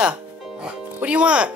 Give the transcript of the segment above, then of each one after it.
Nukka, what do you want?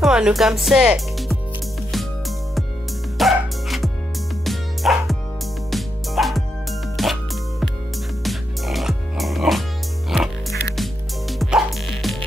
Come on, Nukka, I'm sick.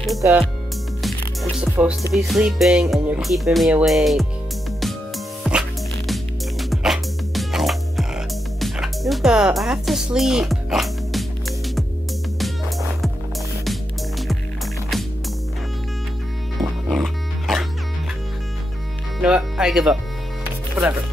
Nukka, I'm supposed to be sleeping and you're keeping me awake. Nukka, I have to sleep. You know what? I give up. Whatever.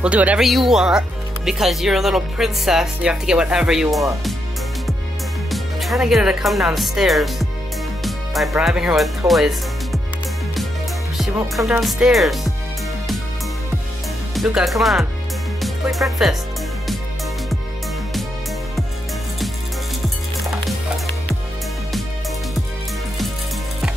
We'll do whatever you want because you're a little princess and you have to get whatever you want. I'm trying to get her to come downstairs by bribing her with toys. She won't come downstairs. Nukka, come on. Eat breakfast.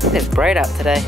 It's bright out today.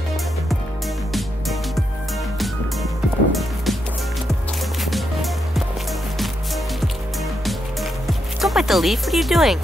Don't bite the leaf. What are you doing?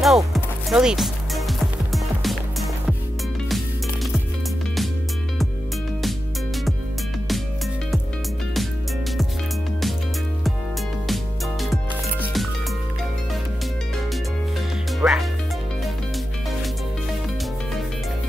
No, no leaves.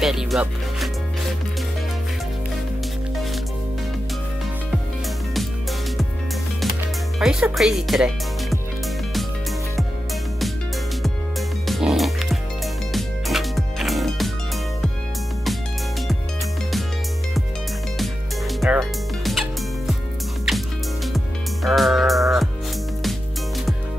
Belly rub. Are you so crazy today? Err.